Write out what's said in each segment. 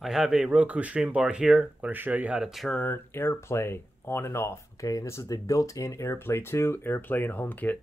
I have a Roku Stream Bar here. I'm going to show you how to turn AirPlay on and off. Okay, and this is the built-in AirPlay 2, AirPlay and HomeKit.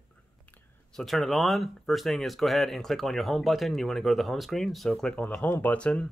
So turn it on. First thing is go ahead and click on your home button. You want to go to the home screen. So click on the home button.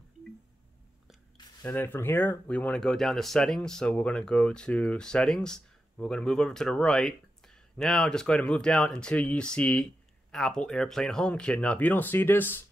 And then from here, we want to go down to settings. So we're going to go to settings. We're going to move over to the right. Now just go ahead and move down until you see Apple AirPlay and HomeKit. Now if you don't see this,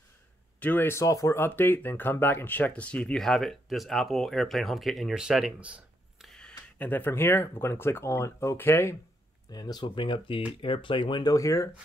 do a software update, then come back and check to see if you have it, this Apple AirPlay HomeKit in your settings. And then from here, we're going to click on OK, and this will bring up the AirPlay window here.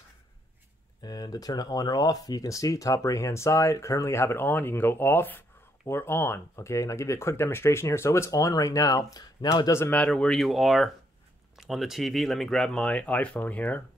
And to turn it on or off, you can see top right hand side, currently I have it on, you can go off or on, okay? And I'll give you a quick demonstration here. So it's on right now. Now it doesn't matter where you are on the TV. Let me grab my iPhone here.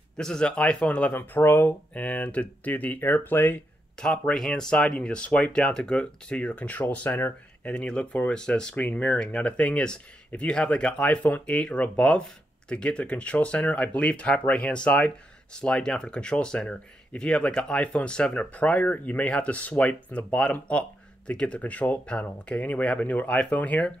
This is an iPhone 11 Pro, and to do the AirPlay, top right hand side, you need to swipe down to go to your control center and then you look for where it says screen mirroring. Now the thing is, if you have like an iPhone 8 or above to get the control center, I believe top right hand side, slide down for the control center. If you have like an iPhone 7 or prior, you may have to swipe from the bottom up to get the control panel. Okay, anyway, I have a newer iPhone here.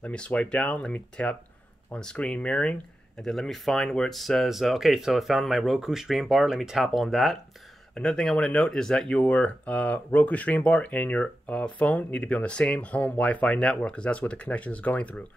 Let me swipe down, let me tap on screen mirroring, and then let me find where it says, uh, okay, so I found my Roku stream bar. Let me tap on that. Another thing I want to note is that your uh, Roku Stream Bar and your uh, phone need to be on the same home Wi-Fi network because that's what the connection is going through.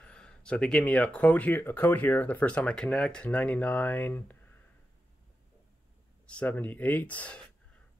So they gave me a code here. A code here. The first time I connect, 9978.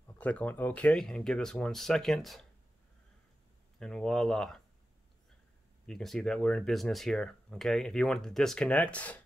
I'll click on OK and give this one second, and voila. You can see that we're in business here. Okay. If you wanted to disconnect,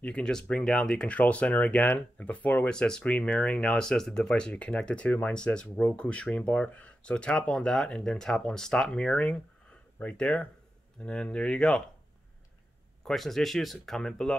you can just bring down the control center again. And before it says screen mirroring, now it says the device you're connected to. Mine says Roku Stream Bar. So tap on that and then tap on stop mirroring right there. And then there you go. Questions, issues, comment below.